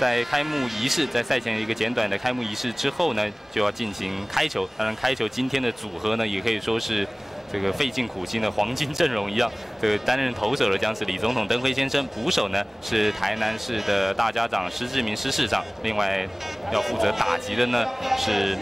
在开幕仪式，在赛前一个简短的开幕仪式之后呢，就要进行开球。当然，开球今天的组合呢，也可以说是。这个费尽苦心的黄金阵容一样，这个担任投手的将是李总统登辉先生，捕手呢是台南市的大家长施志明施市长，另外要负责打击的呢是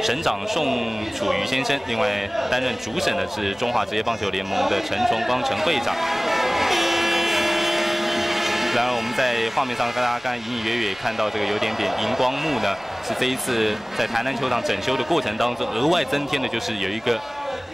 省长宋楚瑜先生，另外担任主审的是中华职业棒球联盟的陈崇光陈会长。然而我们在画面上，大家刚才隐隐约约看到这个有点点荧光幕呢，是这一次在台南球场整修的过程当中额外增添的，就是有一个。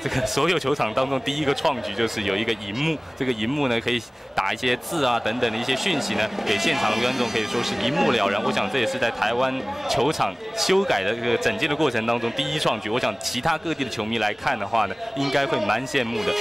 这个所有球场当中第一个创举就是有一个荧幕，这个荧幕呢可以打一些字啊等等的一些讯息呢，给现场的观众可以说是一目了然。我想这也是在台湾球场修改的这个整建的过程当中第一创举。我想其他各地的球迷来看的话呢，应该会蛮羡慕的。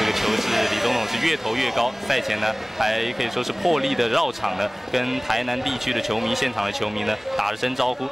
这个球是李总统是越投越高，赛前呢还可以说是破例的绕场呢，跟台南地区的球迷、现场的球迷呢打了声招呼。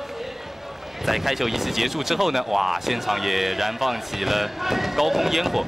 在开球仪式结束之后呢，哇，现场也燃放起了高空烟火。